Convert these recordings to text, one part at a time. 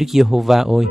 Đức Giê-hô-va ơi,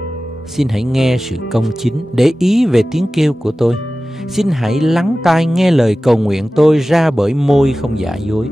xin hãy nghe sự công chính, để ý về tiếng kêu của tôi. Xin hãy lắng tai nghe lời cầu nguyện tôi ra bởi môi không giả dối.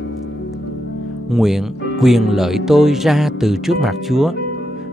Nguyện quyền lợi tôi ra từ trước mặt Chúa,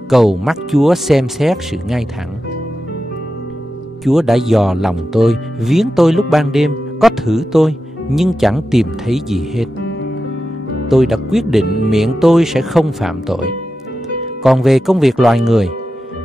cầu mắt Chúa xem xét sự ngay thẳng. Chúa đã dò lòng tôi, viếng tôi lúc ban đêm, có thử tôi, nhưng chẳng tìm thấy gì hết. Tôi đã quyết định miệng tôi sẽ không phạm tội. Còn về công việc loài người,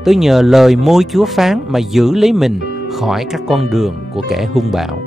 tôi nhờ lời môi Chúa phán mà giữ lấy mình khỏi các con đường của kẻ hung bạo.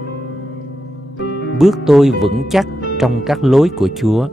Bước tôi vững chắc trong các lối của Chúa,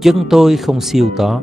chân tôi không siêu tó.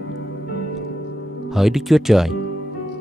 Hỡi Đức Chúa Trời,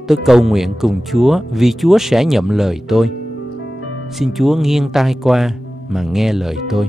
tôi cầu nguyện cùng Chúa vì Chúa sẽ nhậm lời tôi. Xin Chúa nghiêng tai qua mà nghe lời tôi.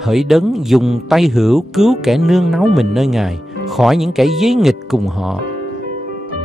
Hỡi đấng dùng tay hữu cứu kẻ nương náu mình nơi Ngài khỏi những kẻ giấy nghịch cùng họ.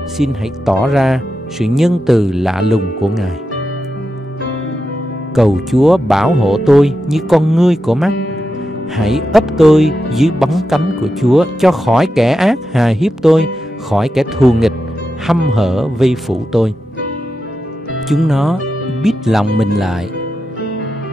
Xin hãy tỏ ra sự nhân từ lạ lùng của Ngài. Cầu Chúa bảo hộ tôi như con ngươi của mắt. Hãy ấp tôi dưới bóng cánh của Chúa cho khỏi kẻ ác hà hiếp tôi, khỏi kẻ thù nghịch hăm hở vây phủ tôi. Chúng nó biết lòng mình lại,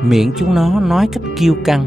miệng chúng nó nói cách kiêu căng.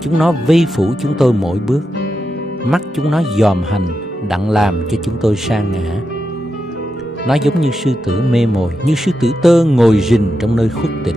Chúng nó vây phủ chúng tôi mỗi bước mắt chúng nó dòm hành đặng làm cho chúng tôi sa ngã. Nó giống như sư tử mê mồi, như sư tử tơ ngồi rình trong nơi khuất tịch.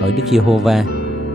Hỏi đức giê-hô-va,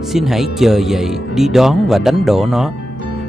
xin hãy chờ dậy, đi đón và đánh đổ nó.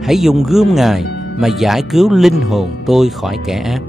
Hãy dùng gươm ngài mà giải cứu linh hồn tôi khỏi kẻ ác.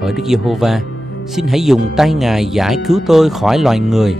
Hỏi đức giê-hô-va, xin hãy dùng tay ngài giải cứu tôi khỏi loài người,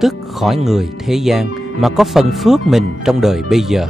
tức khỏi người thế gian mà có phần phước mình trong đời bây giờ.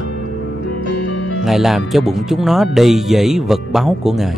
Ngài làm cho bụng chúng nó đầy dẫy vật báu của Ngài.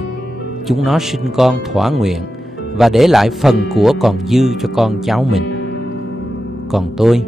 Chúng nó sinh con thỏa nguyện và để lại phần của còn dư cho con cháu mình. Còn tôi,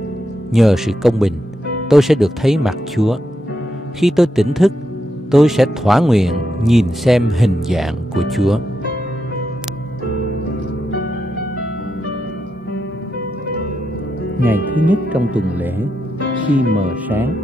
nhờ sự công bình, tôi sẽ được thấy mặt Chúa. Khi tôi tỉnh thức, tôi sẽ thỏa nguyện nhìn xem hình dạng của Chúa. Ngày thứ nhất trong tuần lễ, khi mờ sáng,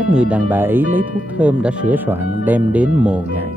các người đàn bà ấy lấy thuốc thơm đã sửa soạn đem đến mồ ngài.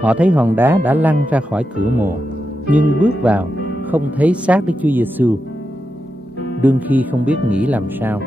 Họ thấy hòn đá đã lăn ra khỏi cửa mồ, nhưng bước vào không thấy xác Đức Chúa Giêsu. Đương khi không biết nghĩ làm sao,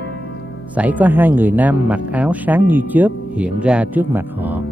xảy có hai người nam mặc áo sáng như chớp hiện ra trước mặt họ.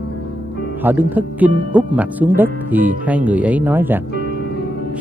Họ đứng thất kinh úp mặt xuống đất thì hai người ấy nói rằng: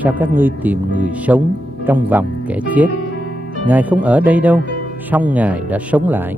Sao các ngươi tìm người sống trong vòng kẻ chết? Ngài không ở đây đâu, song Ngài đã sống lại.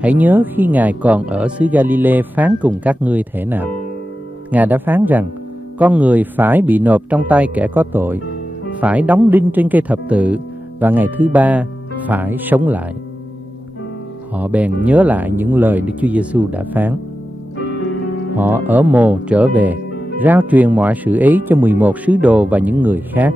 Hãy nhớ khi Ngài còn ở xứ Galilee phán cùng các ngươi thể nào. Ngài đã phán rằng, con người phải bị nộp trong tay kẻ có tội, phải đóng đinh trên cây thập tự, và ngày thứ ba phải sống lại. Họ bèn nhớ lại những lời Đức Chúa Giêsu đã phán. Họ ở mồ trở về, rao truyền mọi sự ấy cho 11 sứ đồ và những người khác.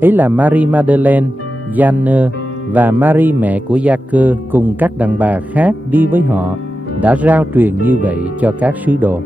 Ấy là Marie Madeleine, Janne, và Mary mẹ của Gia Cơ cùng các đàn bà khác đi với họ đã rao truyền như vậy cho các sứ đồ.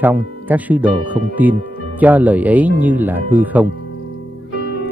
Song các sứ đồ không tin cho lời ấy như là hư không.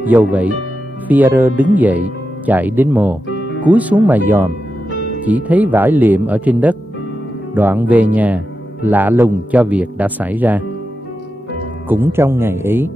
Dầu vậy, Phi-e-rơ đứng dậy, chạy đến mồ, cúi xuống mà dòm, chỉ thấy vải liệm ở trên đất. Đoạn về nhà, lạ lùng cho việc đã xảy ra. Cũng trong ngày ấy,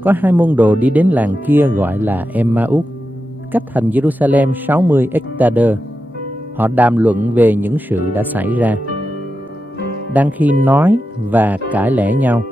có hai môn đồ đi đến làng kia gọi là Emmaus cách thành Jerusalem 60 hectare. Họ đàm luận về những sự đã xảy ra. Đang khi nói và cãi lẽ nhau,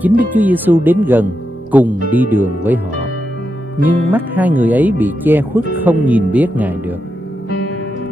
chính Đức Chúa Giêsu đến gần cùng đi đường với họ. Nhưng mắt hai người ấy bị che khuất không nhìn biết Ngài được.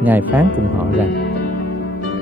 Ngài phán cùng họ rằng: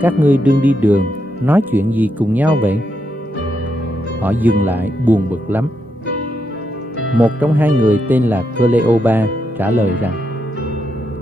Các ngươi đương đi đường, nói chuyện gì cùng nhau vậy? Họ dừng lại buồn bực lắm. Một trong hai người tên là Cleopa trả lời rằng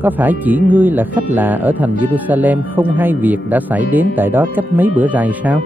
Có phải chỉ ngươi là khách lạ ở thành Jerusalem không hay việc đã xảy đến tại đó cách mấy bữa rày sao?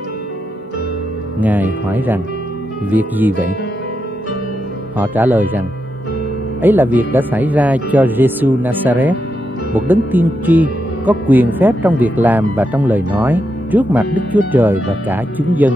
Ngài hỏi rằng, việc gì vậy? Họ trả lời rằng, ấy là việc đã xảy ra cho giêsu Nazareth, một đấng tiên tri có quyền phép trong việc làm và trong lời nói trước mặt Đức Chúa Trời và cả chúng dân.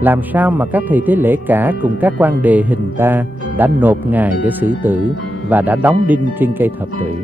Làm sao mà các thầy tế lễ cả cùng các quan đề hình ta đã nộp Ngài để xử tử và đã đóng đinh trên cây thập tự.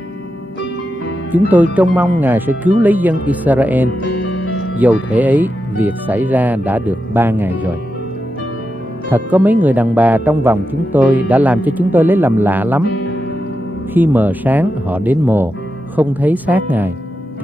Chúng tôi trông mong Ngài sẽ cứu lấy dân Israel. Dầu thế ấy, việc xảy ra đã được ba ngày rồi. Thật có mấy người đàn bà trong vòng chúng tôi đã làm cho chúng tôi lấy làm lạ lắm. Khi mờ sáng họ đến mồ, không thấy xác Ngài,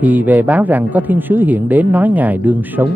thì về báo rằng có thiên sứ hiện đến nói Ngài đương sống.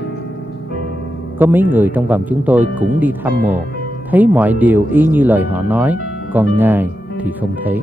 Có mấy người trong vòng chúng tôi cũng đi thăm mồ, thấy mọi điều y như lời họ nói, còn Ngài thì không thấy.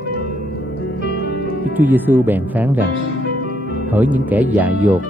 Đức Chúa Giêsu bèn phán rằng: Hỡi những kẻ dại dột,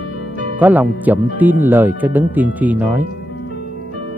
có lòng chậm tin lời các đấng tiên tri nói,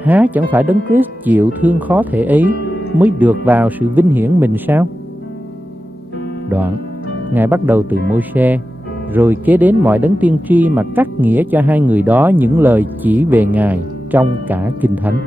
há chẳng phải đấng Christ chịu thương khó thể ấy mới được vào sự vinh hiển mình sao? Đoạn, Ngài bắt đầu từ Môi-se, rồi kế đến mọi đấng tiên tri mà cắt nghĩa cho hai người đó những lời chỉ về Ngài trong cả Kinh Thánh.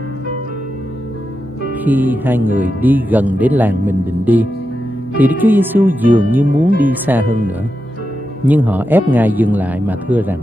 Khi hai người đi gần đến làng mình định đi, thì Đức Chúa Giêsu dường như muốn đi xa hơn nữa. Nhưng họ ép Ngài dừng lại mà thưa rằng: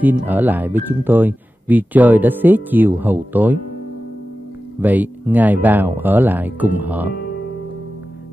"Xin ở lại với chúng tôi, vì trời đã xế chiều hầu tối." Vậy Ngài vào ở lại cùng họ.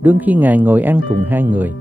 Đương khi Ngài ngồi ăn cùng hai người,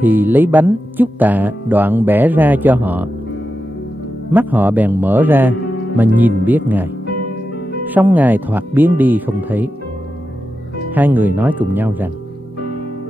thì lấy bánh chúc tạ đoạn bẻ ra cho họ. Mắt họ bèn mở ra mà nhìn biết Ngài. Song Ngài thoạt biến đi không thấy. Hai người nói cùng nhau rằng: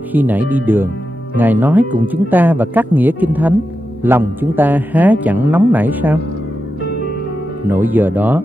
khi nãy đi đường, Ngài nói cùng chúng ta và các nghĩa kinh thánh, lòng chúng ta há chẳng nóng nảy sao? Nỗi giờ đó,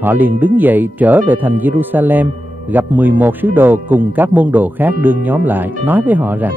họ liền đứng dậy trở về thành Jerusalem, gặp 11 sứ đồ cùng các môn đồ khác đương nhóm lại, nói với họ rằng,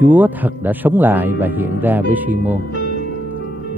Chúa thật đã sống lại và hiện ra với Simon.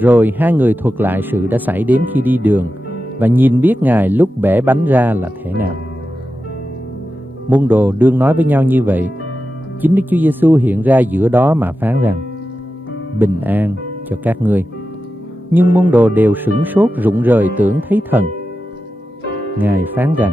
Rồi hai người thuật lại sự đã xảy đến khi đi đường và nhìn biết Ngài lúc bẻ bánh ra là thế nào. Môn đồ đương nói với nhau như vậy Chính Đức Chúa Giêsu hiện ra giữa đó mà phán rằng, Bình an cho các ngươi. Nhưng môn đồ đều sửng sốt rụng rời tưởng thấy thần. Ngài phán rằng,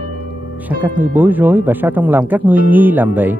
Sao các ngươi bối rối và sao trong lòng các ngươi nghi làm vậy?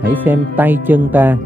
Hãy xem tay chân ta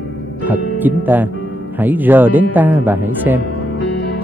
Thật chính ta, Hãy rờ đến ta và hãy xem.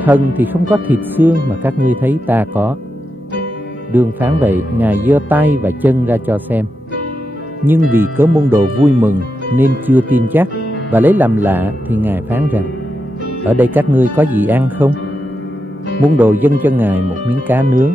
Thần thì không có thịt xương mà các ngươi thấy ta có. Đương phán vậy, Ngài giơ tay và chân ra cho xem. Nhưng vì cớ môn đồ vui mừng nên chưa tin chắc và lấy làm lạ thì Ngài phán rằng, Ở đây các ngươi có gì ăn không? Môn đồ dâng cho Ngài một miếng cá nướng.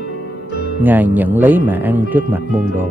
Ngài nhận lấy mà ăn trước mặt môn đồ.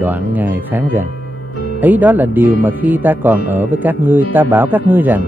Đoạn Ngài phán rằng, Ấy đó là điều mà khi ta còn ở với các ngươi, Ta bảo các ngươi rằng,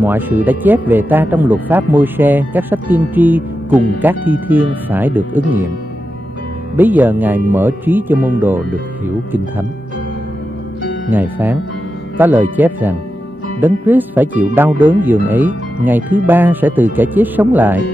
Mọi sự đã chép về ta trong luật pháp môi xe Các sách tiên tri cùng các thi thiên phải được ứng nghiệm. Bây giờ Ngài mở trí cho môn đồ được hiểu kinh thánh. Ngài phán, có lời chép rằng, Đấng Christ phải chịu đau đớn giường ấy, ngày thứ ba sẽ từ kẻ chết sống lại,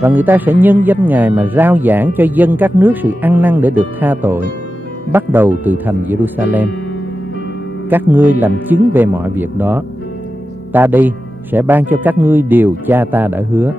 và người ta sẽ nhân danh Ngài mà rao giảng cho dân các nước sự ăn năn để được tha tội, bắt đầu từ thành Jerusalem. Các ngươi làm chứng về mọi việc đó. Ta đi sẽ ban cho các ngươi điều cha ta đã hứa.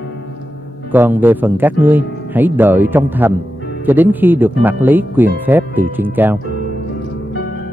Còn về phần các ngươi, hãy đợi trong thành cho đến khi được mặc lấy quyền phép từ trên cao.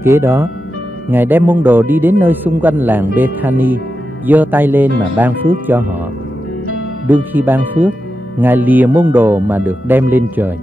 Kế đó, Ngài đem môn đồ đi đến nơi xung quanh làng Bethany, giơ tay lên mà ban phước cho họ. Đương khi ban phước, Ngài lìa môn đồ mà được đem lên trời.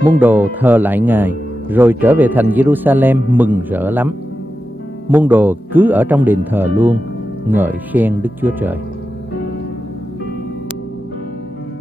Môn đồ thờ lại Ngài, rồi trở về thành Jerusalem mừng rỡ lắm. Môn đồ cứ ở trong đền thờ luôn, ngợi khen Đức Chúa Trời.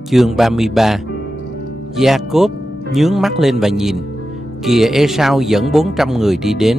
Chương 33 Gia-cốp nhướng mắt lên và nhìn, kìa Ê-sao dẫn 400 người đi đến,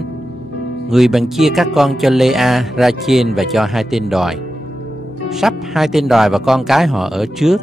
người bèn chia các con cho Lê-a, Ra-chên và cho hai tên đòi. Sắp hai tên đòi và con cái họ ở trước,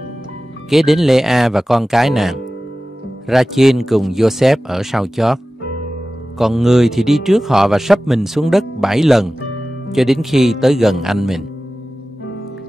kế đến Lê-a và con cái nàng. Ra-chên cùng Joseph ở sau chót. Còn người thì đi trước họ và sắp mình xuống đất bảy lần, cho đến khi tới gần anh mình.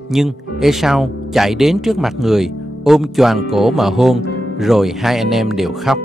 Nhưng Esau chạy đến trước mặt người, ôm choàng cổ mà hôn, rồi hai anh em đều khóc.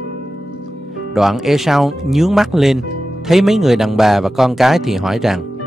Đoạn Esau nhướng mắt lên, Thấy mấy người đàn bà và con cái thì hỏi rằng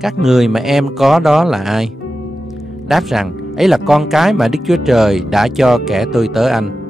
Các người mà em có đó là ai? Đáp rằng ấy là con cái mà Đức Chúa Trời đã cho kẻ tôi tớ anh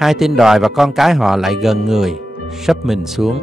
Hai tên đòi và con cái họ lại gần người, sấp mình xuống.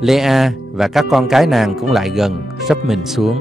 Lea và các con cái nàng cũng lại gần, sấp mình xuống.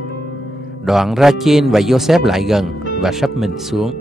Đoạn Rachin và Joseph lại gần và sấp mình xuống.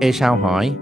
Esau hỏi,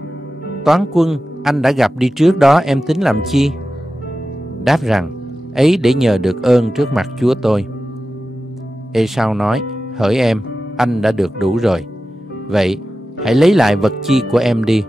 Toán quân, anh đã gặp đi trước đó em tính làm chi? Đáp rằng, ấy để nhờ được ơn trước mặt Chúa tôi. Esau nói, hỡi em, anh đã được đủ rồi. Vậy, hãy lấy lại vật chi của em đi.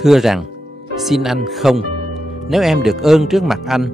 Thưa rằng, xin anh không. Nếu em được ơn trước mặt anh,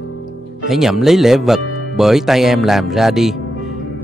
hãy nhậm lấy lễ vật bởi tay em làm ra đi.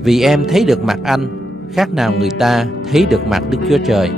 Vì em thấy được mặt anh, khác nào người ta thấy được mặt Đức Chúa Trời,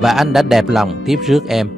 và anh đã đẹp lòng tiếp rước em.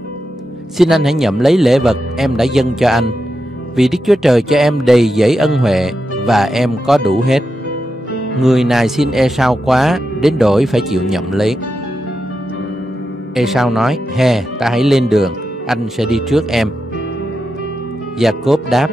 Xin anh hãy nhậm lấy lễ vật em đã dâng cho anh, vì Đức Chúa Trời cho em đầy dẫy ân huệ và em có đủ hết. Người này xin e sao quá, đến đổi phải chịu nhậm lấy. sao nói, hè, ta hãy lên đường, anh sẽ đi trước em. gia cốp đáp,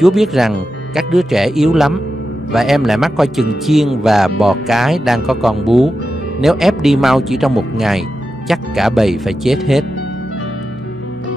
Chúa biết rằng các đứa trẻ yếu lắm, và em lại mắc coi chừng chiên và bò cái đang có con bú. Nếu ép đi mau chỉ trong một ngày, chắc cả bầy phải chết hết.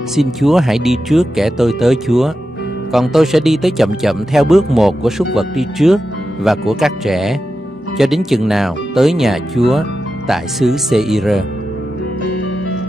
Xin Chúa hãy đi trước kẻ tôi tới Chúa, còn tôi sẽ đi tới chậm chậm theo bước một của súc vật đi trước và của các trẻ, cho đến chừng nào tới nhà Chúa tại xứ Seir.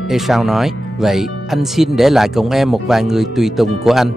Esau nói, vậy anh xin để lại cùng em một vài người tùy tùng của anh.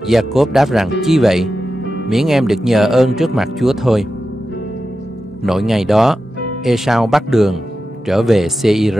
Jacob đáp rằng, chi vậy? Miễn em được nhờ ơn trước mặt Chúa thôi. Nội ngày đó, Esau bắt đường trở về Seir.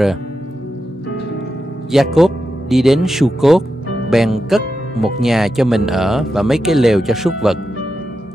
Jacob đi đến Sukkot bèn cất một nhà cho mình ở và mấy cái lều cho súc vật.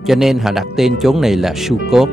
Cho nên họ đặt tên chốn này là Sukkot.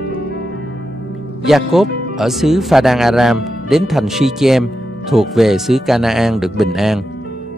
Jacob ở xứ Phadan Aram đến thành Sichem thuộc về xứ Canaan được bình an,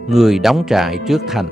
người đóng trại trước thành.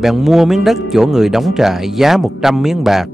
Bèn mua miếng đất chỗ người đóng trại giá 100 miếng bạc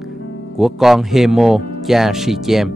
của con Hemo cha Sichem.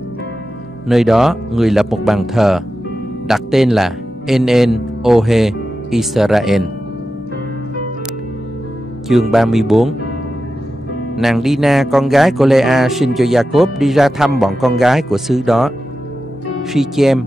Nơi đó người lập một bàn thờ đặt tên là En En Ohe Israel. Chương 34 Nàng Dina, con gái của Lea, sinh cho Jacob đi ra thăm bọn con gái của xứ đó. Shichem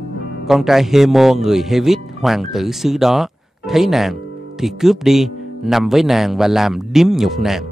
con trai Hemo người Hevit, hoàng tử xứ đó, thấy nàng thì cướp đi, nằm với nàng và làm điếm nhục nàng.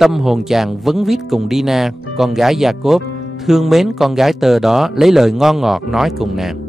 Tâm hồn chàng vấn vít cùng Dina, con gái Jacob, thương mến con gái tơ đó, lấy lời ngon ngọt nói cùng nàng.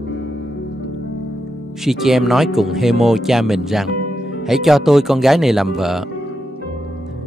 Shichem nói cùng Hemo cha mình rằng, hãy cho tôi con gái này làm vợ.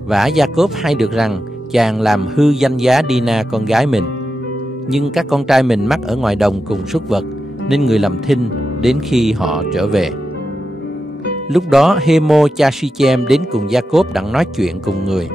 Và Jacob hay được rằng chàng làm hư danh giá Dina con gái mình. Nhưng các con trai mình mắc ở ngoài đồng cùng súc vật, nên người làm thinh đến khi họ trở về. Lúc đó Hemo cha Sichem đến cùng Jacob đặng nói chuyện cùng người.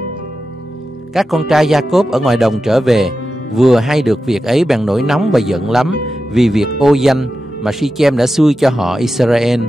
Các con trai Jacob ở ngoài đồng trở về, vừa hay được việc ấy bèn nổi nóng và giận lắm vì việc ô danh mà Sichem đã xui cho họ Israel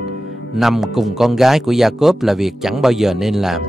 nằm cùng con gái của Jacob là việc chẳng bao giờ nên làm.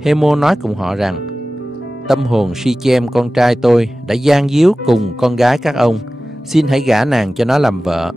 Hemo nói cùng họ rằng, tâm hồn Sichem con trai tôi đã gian díu cùng con gái các ông, xin hãy gả nàng cho nó làm vợ.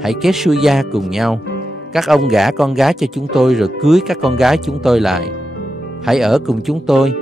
Hãy kết xuôi gia cùng nhau. Các ông gả con gái cho chúng tôi rồi cưới các con gái chúng tôi lại. Hãy ở cùng chúng tôi.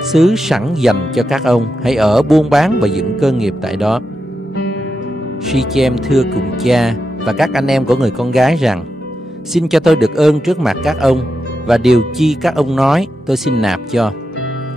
Xứ sẵn dành cho các ông, hãy ở buôn bán và dựng cơ nghiệp tại đó. Sichem thưa cùng cha và các anh em của người con gái rằng Xin cho tôi được ơn trước mặt các ông Và điều chi các ông nói tôi xin nạp cho.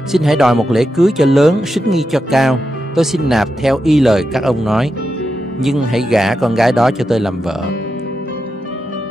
Xin hãy đòi một lễ cưới cho lớn, xích nghi cho cao Tôi xin nạp theo y lời các ông nói. Nhưng hãy gả con gái đó cho tôi làm vợ.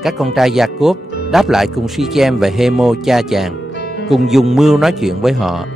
Các con trai gia cốt đáp lại cùng Sichem và Hemo cha chàng Cùng dùng mưu nói chuyện với họ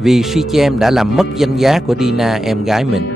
Vì Sichem đã làm mất danh giá của Dina em gái mình.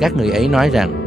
Các người ấy nói rằng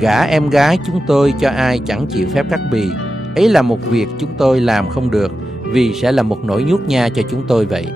Gả em gái chúng tôi cho ai chẳng chịu phép cắt bì. Ấy là một việc chúng tôi làm không được, Vì sẽ là một nỗi nhút nha cho chúng tôi vậy.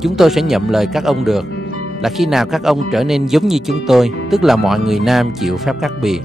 Chúng tôi sẽ nhậm lời các ông được. Là khi nào các ông trở nên giống như chúng tôi, Tức là mọi người nam chịu phép cắt bì.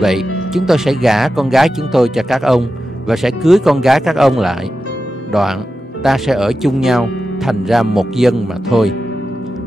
Vậy, chúng tôi sẽ gả con gái chúng tôi cho các ông Và sẽ cưới con gái các ông lại. Đoạn, ta sẽ ở chung nhau, Thành ra một dân mà thôi.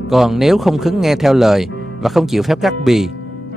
Còn nếu không khứng nghe theo lời và không chịu phép cắt bì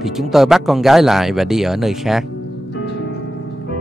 thì chúng tôi bắt con gái lại và đi ở nơi khác.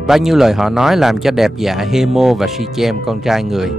Bao nhiêu lời họ nói làm cho đẹp dạ Hemo và Sichem con trai người.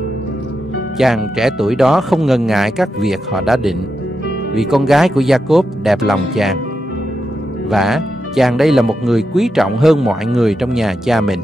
Chàng trẻ tuổi đó không ngần ngại các việc họ đã định vì con gái của Jacob đẹp lòng chàng. Và chàng đây là một người quý trọng hơn mọi người trong nhà cha mình.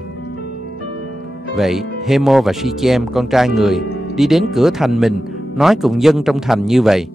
Vậy, Hemo và Sichem, con trai người, đi đến cửa thành mình, nói cùng dân trong thành như vậy.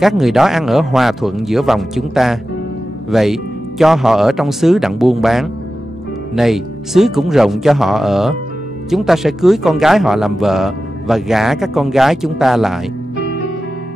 Các người đó ăn ở hòa thuận giữa vòng chúng ta. Vậy, cho họ ở trong xứ đặng buôn bán. Này, xứ cũng rộng cho họ ở. Chúng ta sẽ cưới con gái họ làm vợ và gả các con gái chúng ta lại.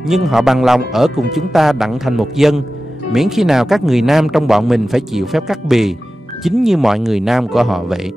Nhưng họ bằng lòng ở cùng chúng ta đặng thành một dân, miễn khi nào các người nam trong bọn mình phải chịu phép cắt bì, chính như mọi người nam của họ vậy.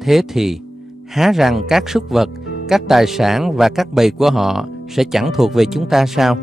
Thế thì, há rằng các súc vật, các tài sản và các bầy của họ sẽ chẳng thuộc về chúng ta sao?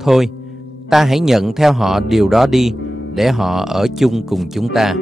Thôi, ta hãy nhận theo họ điều đó đi, để họ ở chung cùng chúng ta.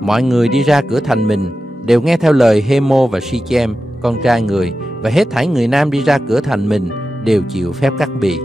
Mọi người đi ra cửa thành mình đều nghe theo lời Hemo và Sichem, con trai người, và hết thảy người nam đi ra cửa thành mình đều chịu phép cắt bì.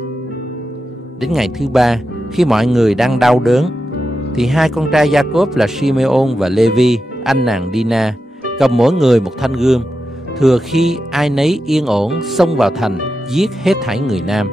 Đến ngày thứ ba, khi mọi người đang đau đớn, thì hai con trai Jacob là Simeon và Levi, anh nàng Dina, cầm mỗi người một thanh gươm, thừa khi ai nấy yên ổn xông vào thành giết hết thảy người nam.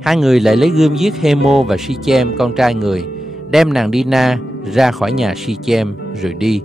Hai người lại lấy gươm giết Hemo và Sichem con trai người, đem nàng Dina ra khỏi nhà Sichem rồi đi.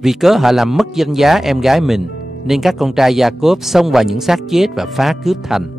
Vì cớ họ làm mất danh giá em gái mình, nên các con trai gia cốp xông vào những xác chết và phá cướp thành.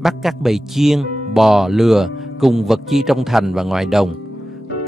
Bắt các bầy chiên, bò, lừa cùng vật chi trong thành và ngoài đồng.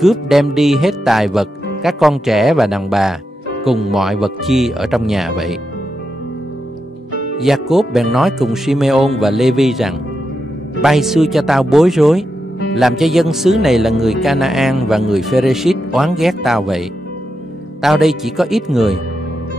Cướp đem đi hết tài vật, các con trẻ và đàn bà, cùng mọi vật chi ở trong nhà vậy. Jacob bèn nói cùng Simeon và Levi rằng, Bay xưa cho tao bối rối, Làm cho dân xứ này là người Canaan và người Pheresit oán ghét tao vậy Tao đây chỉ có ít người,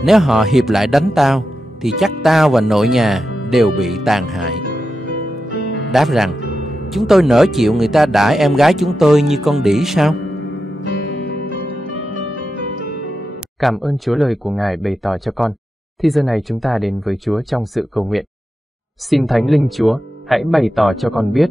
Nếu họ hiệp lại đánh tao, Thì chắc tao và nội nhà đều bị tàn hại Đáp rằng, Chúng tôi nỡ chịu người ta đãi em gái chúng tôi như con đỉ sao? Cảm ơn Chúa lời của Ngài bày tỏ cho con. Thì giờ này chúng ta đến với Chúa trong sự cầu nguyện. Xin Thánh Linh Chúa, hãy bày tỏ cho con biết,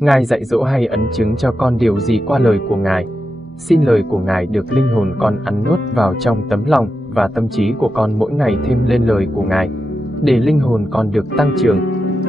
Ngài dạy dỗ hay ấn chứng cho con điều gì qua lời của Ngài. Xin lời của Ngài được linh hồn con ăn nuốt vào trong tấm lòng và tâm trí của con mỗi ngày thêm lên lời của Ngài, để linh hồn con được tăng trưởng,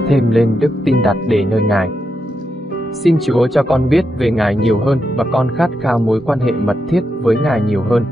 thêm lên đức tin đặt để nơi Ngài. Xin Chúa cho con biết về Ngài nhiều hơn và con khát khao mối quan hệ mật thiết với Ngài nhiều hơn.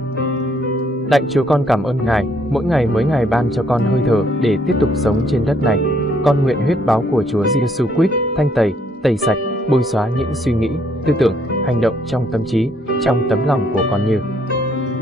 Lạy Chúa con cảm ơn Ngài, mỗi ngày mỗi ngày ban cho con hơi thở để tiếp tục sống trên đất này. Con nguyện huyết báo của Chúa Giêsu Christ thanh tẩy, tẩy sạch, bôi xóa những suy nghĩ, tư tưởng, hành động trong tâm trí, trong tấm lòng của con như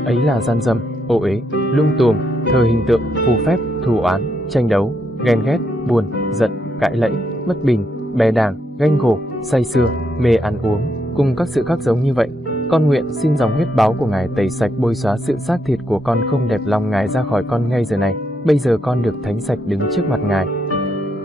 ấy là gian dâm, ô uế, lung tuồng, thờ hình tượng, phù phép, thù oán, tranh đấu, ghen ghét, buồn, giận, cãi lẫy, bất bình, bè đảng, ganh gổ, say sưa, mê ăn uống, cùng các sự khác giống như vậy con nguyện xin dòng huyết báo của Ngài tẩy sạch bôi xóa sự xác thịt của con không đẹp lòng Ngài ra khỏi con ngay giờ này. Bây giờ con được thánh sạch đứng trước mặt Ngài.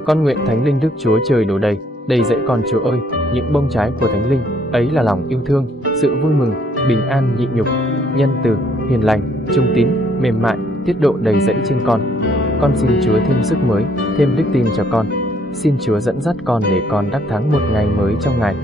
Con nguyện Thánh Linh Đức Chúa trời đổ đầy, đầy dẫy con Chúa ơi, những bông trái của Thánh Linh, ấy là lòng yêu thương, sự vui mừng, bình an nhịn nhục, nhân từ, hiền lành, trung tín, mềm mại, tiết độ đầy dẫy trên con. Con xin Chúa thêm sức mới, thêm đức tin cho con. Xin Chúa dẫn dắt con để con đắc thắng một ngày mới trong Ngài.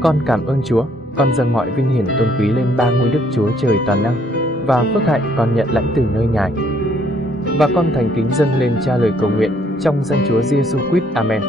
Con cảm ơn Chúa con dâng mọi vinh hiển tôn quý lên ba ngôi đức Chúa Trời toàn năng và phước hạnh con nhận lãnh từ nơi Ngài. Và con thành kính dâng lên cha lời cầu nguyện trong danh Chúa Giêsu Christ. Amen.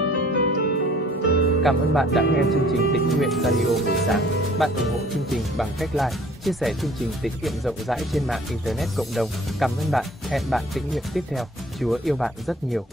Cảm ơn bạn đã nghe chương trình tĩnh nguyện radio buổi sáng. Bạn ủng hộ chương trình bằng cách like, chia sẻ chương trình tĩnh nguyện rộng rãi trên mạng internet cộng đồng. Cảm ơn bạn. Hẹn bạn tĩnh nguyện tiếp theo. Chúa yêu bạn rất nhiều.